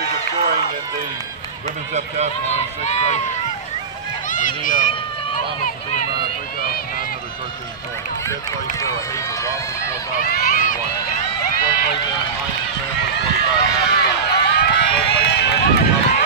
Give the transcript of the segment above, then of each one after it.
in the women's heptathlon in sixth place. Renia Thomas of VMI, 3,913 points. Fifth place, Sarah Hayes of Dawson, 4,021. Fourth place, Aaron Knight of Samford, 4595. Third place, Teresa Thomas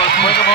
let's bring them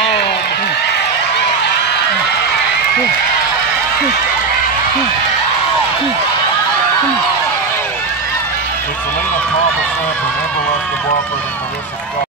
home.